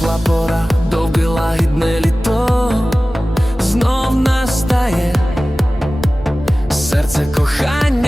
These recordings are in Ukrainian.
Тепла пора, довге лагідне літо знов настає, серце коханням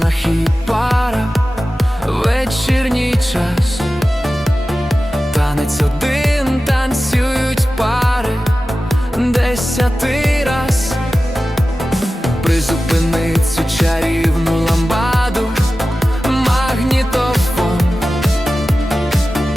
ресторанах і пара, вечірній час, танець один танцюють пари, десятий раз. Призупини цю чарівну ламбаду, магнітофон.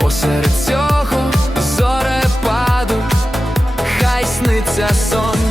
Посеред цього зорепаду, хай сниться сон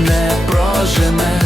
не прожене.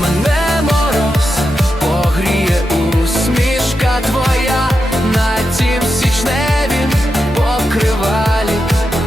Мене мороз, погріє усмішка твоя. На тім січневім покривалі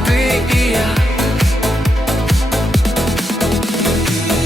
ти і я.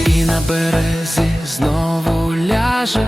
І на березі знову ляже,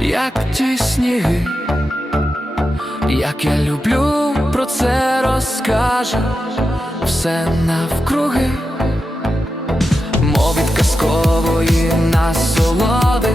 як ті сніги, як я люблю, про це розкаже все навкруги, мов від казкової насолоди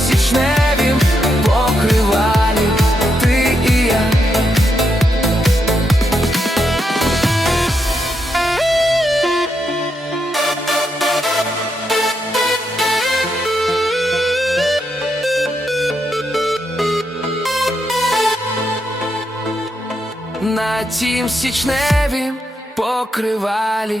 На тім січневім покривалі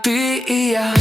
ти і я,